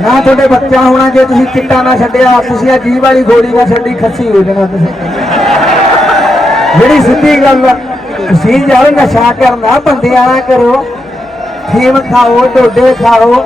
ਨਾ ਤੁਹਾਡੇ ਬੱਚਾ ਹੋਣਾ ਜੇ ਤੁਸੀਂ ਚਿੱਟਾ ਨਾ ਛੱਡਿਆ ਤੁਸੀਂ ਆ ਜੀਵ ਵਾਲੀ ਗੋਲੀ ਨਾ ਛੱਡੀ ਖੱਸੀ ਹੋ ਜਾਣਾ ਤੁਸੀਂ। ਜਿਹੜੀ ਸਿੱਧੀ ਗੱਲ ਤੁਸੀਂ ਯਾਰ ਨਸ਼ਾ ਕਰਨਾ ਬੰਦਿਆਂ ਨਾ ਕਰੋ। ਫੀਮ ਖਾਓ ਡੋਡੇ ਖਾਓ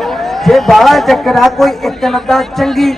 ਜੇ ਬਾਹਲਾ ਚੱਕਰ ਆ ਕੋਈ ਇੱਕ ਨੱਦਾ ਚੰਗੀ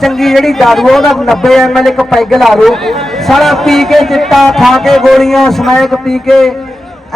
ਚੰਗੀ ਜਿਹੜੀ ਦਾਰੂ ਆ, ਉਹਦਾ 90 ਐਮਐਲ ਇੱਕ ਪੈਗ ਲਾ ਲਓ। ਸਾਰਾ ਪੀ ਕੇ ਚਿੱਟਾ ਖਾ ਕੇ ਗੋਲੀਆਂ ਸਮੈਕ ਪੀ ਕੇ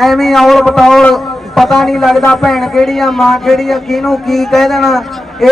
ਐਵੇਂ ਔਲ ਬਟੌਲ ਪਤਾ ਨਹੀਂ ਲੱਗਦਾ ਭੈਣ ਕਿਹੜੀ ਆ, ਮਾਂ ਕਿਹੜੀ ਆ, ਕਿਹਨੂੰ ਕੀ ਕਹਿ ਦੇਣਾ।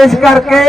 ਇਸ ਕਰਕੇ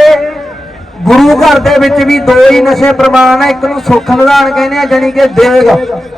ਗੁਰੂ ਘਰ ਦੇ ਵਿੱਚ ਵੀ ਦੋ ਹੀ ਨਸ਼ੇ ਪ੍ਰਮਾਣ ਹੈ ਇੱਕ ਨੂੰ ਸੁੱਖ ਨਿਧਾਨ ਕਹਿੰਦੇ ਆ ਜਾਨੀ ਕਿ ਦੇਗ,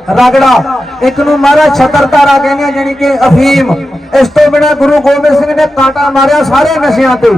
ਰਗੜਾ। ਇੱਕ ਨੂੰ ਮਹਾਰਾਜ ਛਤਰਤਾਰਾ ਕਹਿੰਦੇ ਆ ਜਾਨੀ ਕਿ ਅਫੀਮ। ਇਸ ਤੋਂ ਬਿਨਾ ਗੁਰੂ ਗੋਬਿੰਦ ਸਿੰਘ ਨੇ ਕਾਟਾ ਮਾਰਿਆ ਸਾਰੇ ਨਸ਼ਿਆਂ ਤੇ।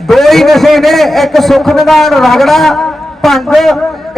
ਦੋ ਹੀ ਨਸ਼ੇ ਨੇ, ਇੱਕ ਸੁੱਖ ਨਿਧਾਨ, ਰਗੜਾ, ਭੰਗ,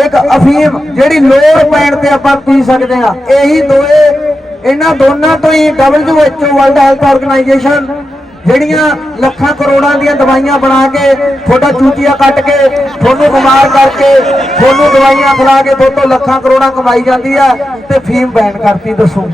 ਇੱਕ ਅਫੀਮ। ਜਿਹੜੀ ਲੋੜ ਪੈਣ ਤੇ ਆਪਾਂ ਪੀ ਸਕਦੇ ਆ। ਇਹੀ ਦੋਏ ਇਹਨਾਂ ਦੋਨਾਂ ਤੋਂ ਹੀ WHO ਵਰਲਡ ਹੈਲਥ ਆਰਗੇਨਾਈਜੇਸ਼ਨ ਜਿਹੜੀਆਂ ਲੱਖਾਂ ਕਰੋੜਾਂ ਦੀਆਂ ਦਵਾਈਆਂ ਬਣਾ ਕੇ, ਤੁਹਾਡਾ ਚੂਤੀਆ ਕੱਟ ਕੇ, ਤੁਹਾਨੂੰ ਬਿਮਾਰ ਕਰਕੇ, ਤੁਹਾਨੂੰ ਦਵਾਈਆਂ ਖਿਲਾ ਕੇ ਤੁਹਾਡੇ ਲੱਖਾਂ ਕਰੋੜਾਂ ਕਮਾਈ ਜਾਂਦੀ ਆ ਤੇ ਫੀਮ ਬੈਨ ਕਰਤੀ, ਦੱਸੋ।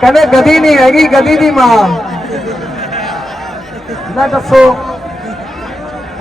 ਕਹਿੰਦੇ ਗਦੀ ਨਹੀਂ ਹੈਗੀ, ਗਦੀ ਦੀ ਮਾਂ। ਨਾ ਦੱਸੋ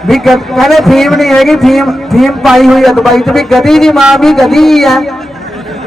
ਵੀ ਗ- ਕਹਿੰਦੇ ਫੀਮ ਨਹੀਂ ਹੈਗੀ, ਫੀਮ ਫੀਮ ਪਾਈ ਹੋਈ ਆ ਦਵਾਈ ਤੇ ਵੀ ਗਦੀ ਦੀ ਮਾਂ, ਵੀ ਗਦੀ ਹੀ ਆ।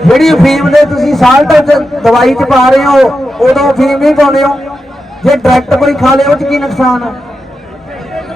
ਜਿਹੜੀ ਫੀਮ ਦੇ ਤੁਸੀਂ ਸਾਲਟ ਚ ਦਵਾਈ ਚ ਪਾ ਰਹੇ ਹੋ, ਉਦੋਂ ਫੀਮ ਨਹੀਂ ਪਾਉਂਦੇ ਹੋ। ਜੇ ਡਾਇਰੈਕਟ ਕੋਈ ਖਾ ਲਿਆ ਉਹ ਚ ਕੀ ਨੁਕਸਾਨ ਆ?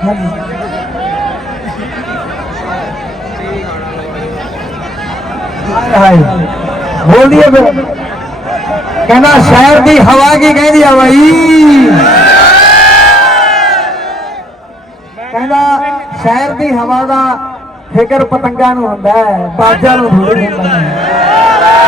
ਹਾਂਜੀ। ਹਾਏ ਬੋਲਦੀ ਹੈ ਕਹਿੰਦਾ, ਸ਼ਹਿਰ ਦੀ ਹਵਾ ਕੀ ਕਹਿੰਦੀ ਆ ਬਾਈ? ਕਹਿੰਦਾ, ਸ਼ਹਿਰ ਦੀ ਹਵਾ ਦਾ ਫਿਕਰ ਪਤੰਗਾਂ ਨੂੰ ਹੁੰਦਾ ਹੈ, ਬਾਜਾਂ ਨੂੰ ਹੁੰਦਾ ਹੈ।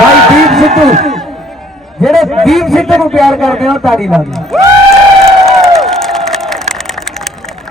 ਭਾਈ ਦੀਪ ਸਿੱਧੂ। ਜਿਹੜੇ ਦੀਪ ਸਿੱਧੂ ਨੂੰ ਪਿਆਰ ਕਰਦੇ ਹੋ ਤਾੜੀ ਲਾ ਦਿਓ।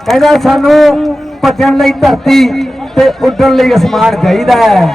ਕਹਿੰਦਾ ਸਾਨੂੰ ਭੱਜਣ ਲਈ ਧਰਤੀ ਤੇ ਉੱਡਣ ਲਈ ਅਸਮਾਨ ਚਾਹੀਦਾ ਹੈ।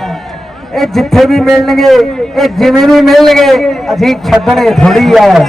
ਇਹ ਜਿੱਥੇ ਵੀ ਮਿਲਣਗੇ, ਇਹ ਜਿਵੇਂ ਵੀ ਮਿਲਣਗੇ, ਅਸੀਂ ਛੱਡਣੇ ਥੋੜੀ ਹੈ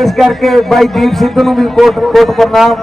ਇਸ ਕਰਕੇ ਬਾਈ ਦੀਪ ਸਿੱਧੂ ਨੂੰ ਵੀ ਕੋਟ ਕੋਟ ਪ੍ਰਣਾਮ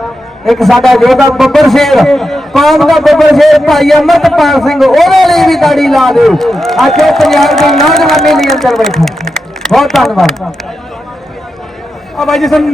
ਇੱਕ ਸਾਡਾ ਯੋਧਾ ਬੱਬਰ ਸ਼ੇਰ, ਕੌਮ ਦਾ ਬੱਬਰ ਸ਼ੇਰ ਭਾਈ ਅਮਰਤਪਾਲ ਸਿੰਘ, ਉਹਦੇ ਲਈ ਵੀ ਤਾੜੀ ਲਾ ਦਿਓ। ਅੱਜ ਉਹ ਪੰਜਾਬ ਦੀ ਨੌਜਵਾਨੀ ਲਈ ਅੰਦਰ ਬੈਠਾ। ਬਹੁਤ ਧੰਨਵਾਦ। ਆ ਬਾਈ ਜੀ, ਸਾਨੂੰ